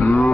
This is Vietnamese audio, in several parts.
Yeah.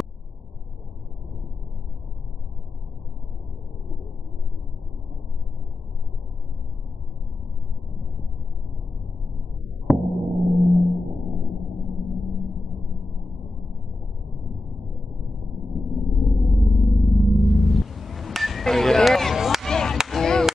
Ừ.